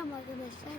Merhaba arkadaşlar.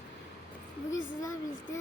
Bugün sizlerle birlikte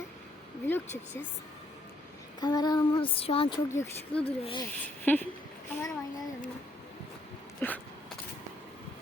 vlog çekeceğiz. Kameramanımız şu an çok yakışıklı duruyor evet. Kameraman gel yanıma.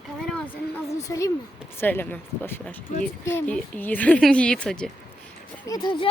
Kameraman senin adını söyleyeyim mi? Söylemez boş ver. Yiğit, diyemez? Yiğit, Yiğit Hoca. Evet hoca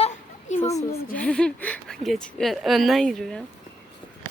İmam Sus, sus. Hoca. Geç ö- önden yürü ya.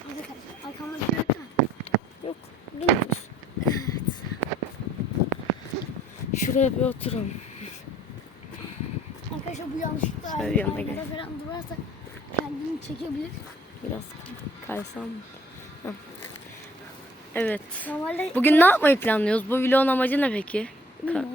Hadi kardeşim arkamda bir yok da. Yok. Dümdüz. Şuraya bir oturun. Arkadaşlar bu yanlışlıkla Şöyle yanına gel. falan durarsa kendini çekebilir. Biraz kaysam mı? Hah. Evet. Normalde Bugün ne yapmayı planlıyoruz? Bu vlogun amacı ne peki? Bilmiyorum.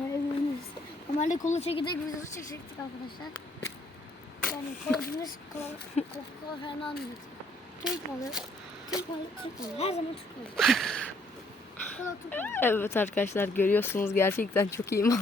Normalde kola çekirdek videosu çekecektik arkadaşlar. Yani kola kola, kola, kola falan almayacaktık. Türk malı, Türk malı, Türk malı. Her zaman Türk malı. kola Türk malı. Evet arkadaşlar görüyorsunuz gerçekten çok iyi mal.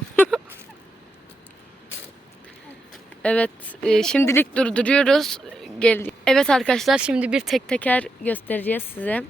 Evet e, şimdilik durduruyoruz. Gel. Evet arkadaşlar şimdi bir tek teker göstereceğiz size.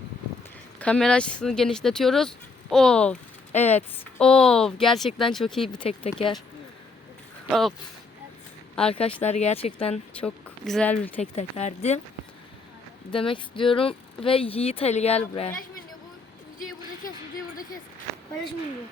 Kamera açısını genişletiyoruz. Of. Evet. Of. Gerçekten çok iyi bir tek teker. Of. Arkadaşlar gerçekten çok güzel bir tek tekerdi. Demek istiyorum ve Yiğit Ali gel buraya. Paylaşmayın diyor. Bu videoyu burada kes, videoyu burada kes. Paylaşmayın diyor.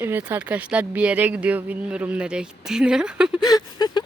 Evet arkadaşlar bir yere gidiyor bilmiyorum nereye gittiğini.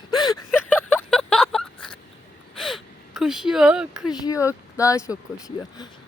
koşuyor, koşuyor. Daha çok koşuyor.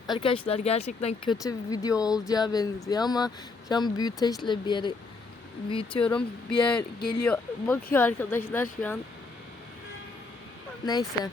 Arkadaşlar gerçekten kötü bir video olacağı benziyor ama şu an büyüteçle bir yere büyütüyorum. Bir yer geliyor. Bakıyor arkadaşlar şu an. Neyse.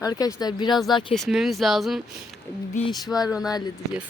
Arkadaşlar biraz daha kesmemiz lazım. Bir iş var onu halledeceğiz.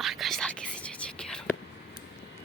Arkadaşlar kesici çekiyorum.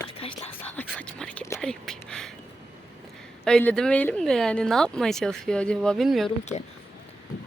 Arkadaşlar salak saçma hareketler yapıyor. Öyle demeyelim de yani ne yapmaya çalışıyor acaba bilmiyorum ki.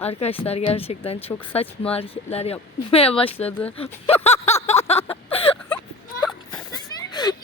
Arkadaşlar gerçekten çok saçma hareketler yapmaya başladı.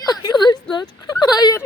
Arkadaşlar hayır.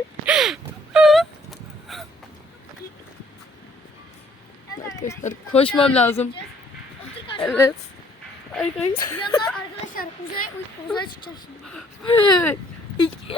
Arkadaşlar koşmam lazım. Evet. Arkadaşlar. Arkadaşlar uzaya, uzaya çıkacağız şimdi. İki,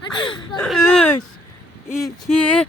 Hadi üç, iki.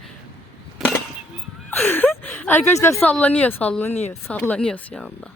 Arkadaşlar sallanıyor, sallanıyor, sallanıyor şu anda.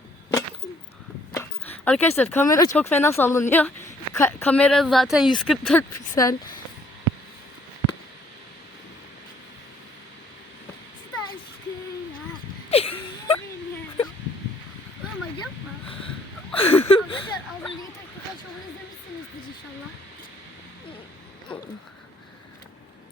Arkadaşlar kamera çok fena sallanıyor. Ka- kamera zaten 144 piksel.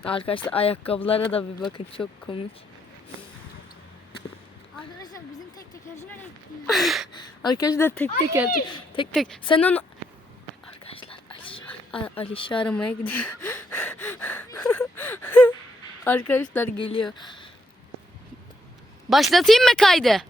Arkadaşlar. Arkadaşlar ayakkabılara da bir bakın çok komik. Bizim tek tekerci nereye gitti? Arkadaşlar tek tek geldi. Tek tek. Sen onu... Arkadaşlar Alişa, A- Alişa aramaya gidiyor. Arkadaşlar geliyor. Başlatayım mı kaydı?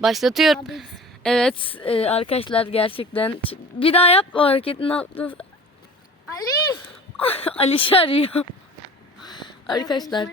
Başlatıyorum. Abi Evet e, arkadaşlar gerçekten bir daha yap o hareketi ne yaptınız? Ali! Alişa arıyor. Arkadaşlar.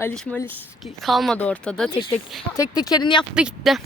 Aliş Maliş kalmadı ortada. Tek tek tek tekerini yaptı gitti.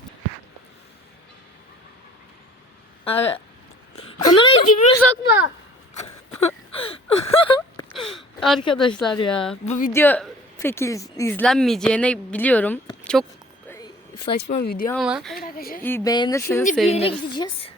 Abi, Kamerayı dibine sokma. arkadaşlar ya bu video pek iz- izlenmeyeceğini biliyorum. Çok saçma bir video ama iyi beğenirseniz Şimdi bir yere seviniriz. gideceğiz.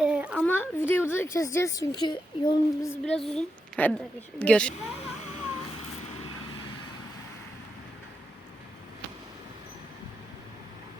Ee, ama videoyu da keseceğiz çünkü yolumuz biraz uzun. Hadi Arkadaşlar, gör. Geleyim mi? Tamam, sertleş, bakayım. Şöyle bir- Tamam, iyi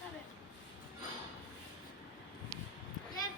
tabii. Gel.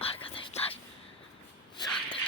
Arkadaşlar şu anda.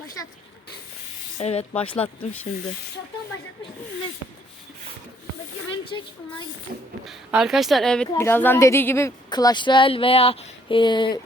Başlat. Evet başlattım şimdi. Çoktan başlatmıştım. Neyse. Bekle beni çek. Gitsin. Arkadaşlar evet Clash birazdan Royale. dediği gibi Clash Royale veya e,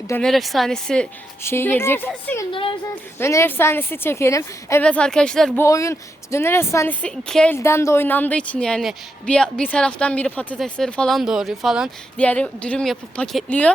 Döner Efsanesi şeyi gelecek. Döner sensi çekin. Döner sensi. Döner Efsanesi çekelim. Evet arkadaşlar bu oyun Döner Efsanesi iki elden de oynandığı için yani bir, bir taraftan biri patatesleri falan doğuruyor falan. Diğeri dürüm yapıp paketliyor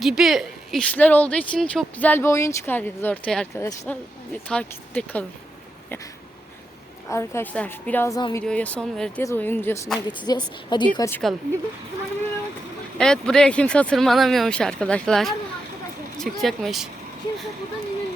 gibi işler olduğu için çok güzel bir oyun çıkaracağız ortaya arkadaşlar. Takipte kalın. Arkadaşlar birazdan videoya son vereceğiz. Oyun videosuna geçeceğiz. Hadi yukarı çıkalım. Evet buraya kimse tırmanamıyormuş arkadaşlar. Çıkacakmış. Kimse buradan inemiyor.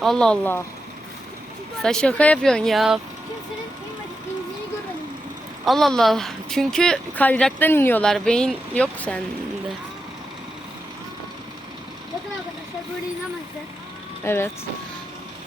Allah Allah. Sen şaka yapıyorsun ya. Allah Allah. Çünkü kaydıraktan iniyorlar. Beyin yok sende. Bakın arkadaşlar böyle inemezler. Evet.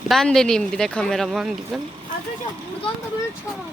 Ben deneyeyim bir de kameraman bizim. Arkadaşlar buradan da böyle çıkamazlar.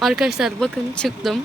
Arkadaşlar bakın çıktım.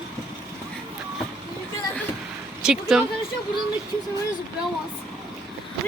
Çıktım. Arkadaşlar buradan da kimse böyle zıplayamaz.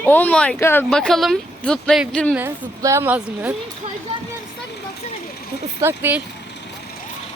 Oh my god. Bakalım zıplayabilir mi? Zıplayamaz mı? Benim kayacağım yer ıslak mı? Baksana bir. Islak değil.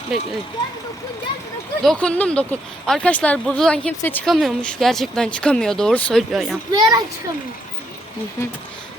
Bekle. Gel dokun gel dokun. Dokundum dokun. Arkadaşlar buradan kimse çıkamıyormuş. Gerçekten çıkamıyor. Doğru söylüyor ya. Zıplayarak çıkamıyor.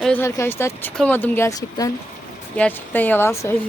Evet arkadaşlar çıkamadım gerçekten. Gerçekten yalan söyle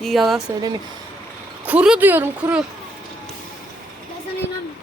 yalan söylemiyorum. Kuru diyorum kuru. Ben sana inanmıyorum.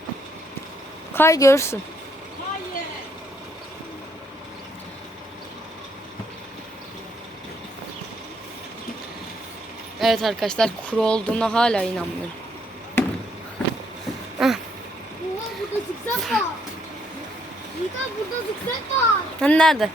Kay görsün. Evet arkadaşlar kuru olduğuna hala inanmıyorum. Oha burada zikzak var. Burada zikzak var. Hani nerede?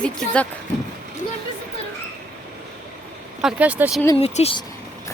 Zikzak. Arkadaşlar şimdi müthiş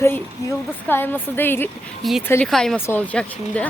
kay- yıldız kayması değil, Yiğit Ali kayması olacak şimdi.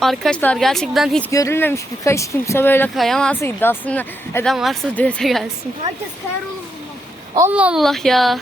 Arkadaşlar gerçekten hiç görülmemiş bir kayış kimse böyle kayamaz iddiasını eden varsa direte gelsin. Herkes kayar oğlum bundan. Allah Allah ya.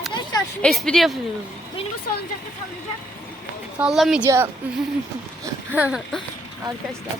Arkadaşlar şimdi Espri yapıyoruz. beni bu salıncakta sallayacak. Sallamayacağım. Arkadaşlar.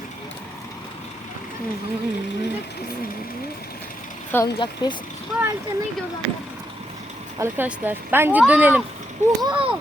Salınacak biz. Arkadaşlar bence dönelim. Oha!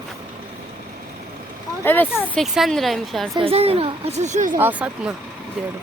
Evet Arkadaşlar, 80 liraymış arkadaşlar. 80 lira. Açılışı özel. Alsak mı diyorum.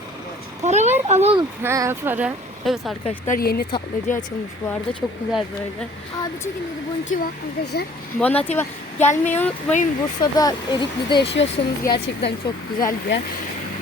Para ver alalım. Ha para. Evet arkadaşlar yeni tatlıcı açılmış bu arada. Çok güzel böyle. Abi çekin dedi. Bonki var arkadaşlar. Bonativa gelmeyi unutmayın. Bursa'da Erikli'de yaşıyorsanız gerçekten çok güzel bir yer.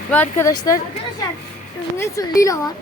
Ve arkadaşlar Arkadaşlar ne söyleyeyim var.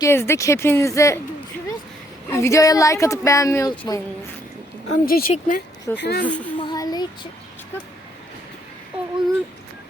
gezdik. Hepinize Görüşürüz. videoya like atıp beğenmeyi unutmayın. Amca çekme. Sus, sus, Hemen sus. mahalleye çı- çıkıp o oyun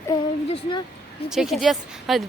e, videosunu Çekeceğiz. Hadi